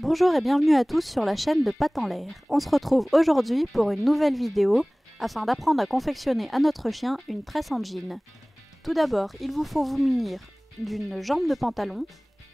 Bonjour et bienvenue à tous sur la chaîne de Pat en l'air. On se retrouve aujourd'hui pour une nouvelle vidéo afin d'apprendre à confectionner à notre chien une tresse en jean. Tout d'abord, il vous faut vous munir d'une jambe de pantalon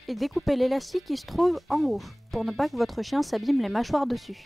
et découper l'élastique qui se trouve en haut pour ne pas que votre chien s'abîme les mâchoires dessus.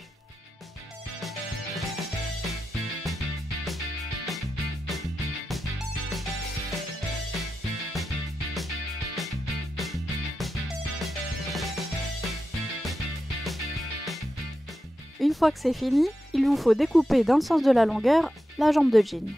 Une fois que c'est fini, il vous faut découper dans le sens de la longueur la jambe de jean.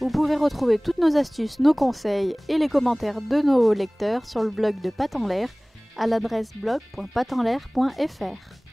Vous pouvez retrouver toutes nos astuces, nos conseils et les commentaires de nos lecteurs sur le blog de Pat en l'air à l'adresse blog.patenlair.fr.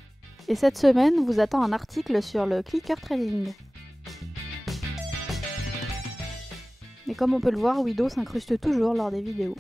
Et cette semaine vous attend un article sur le clicker trading. Mais comme on peut le voir, Widow s'incruste toujours lors des vidéos.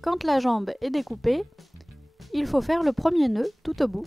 Quand la jambe est découpée, il faut faire le premier nœud tout au bout.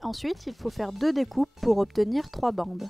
Ensuite, il faut faire deux découpes pour obtenir trois bandes.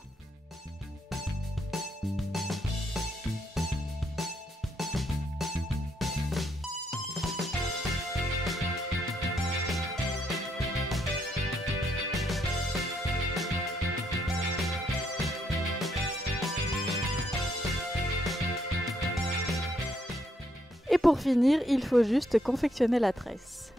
Pour finir, il faut juste confectionner la tresse,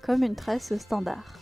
comme une tresse standard.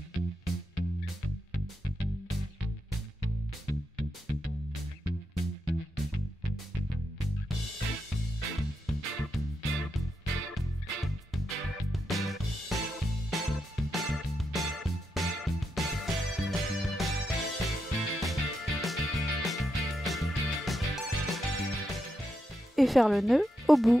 Et faire le nœud au bout.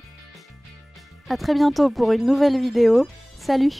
A très bientôt pour une nouvelle vidéo. Salut